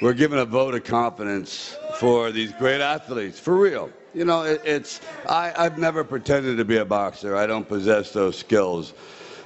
we're giving a vote of confidence for these great athletes, for real. You know, it, it's I, I've never pretended to be a boxer. I don't possess those skills.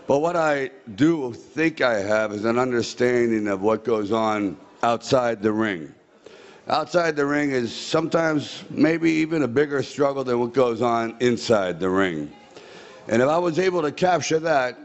But what I do think I have is an understanding of what goes on outside the ring. Outside the ring is sometimes maybe even a bigger struggle than what goes on inside the ring. And if I was able to capture that,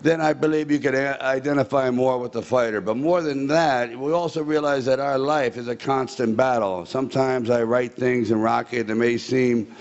then I believe you could identify more with the fighter. But more than that, we also realize that our life is a constant battle. Sometimes I write things in Rocky that may seem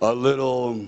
a little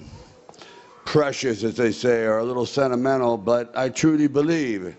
precious, as they say, or a little sentimental, but I truly believe,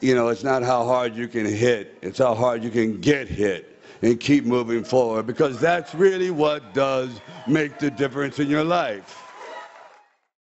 you know, it's not how hard you can hit, it's how hard you can get hit and keep moving forward because that's really what does make the difference in your life.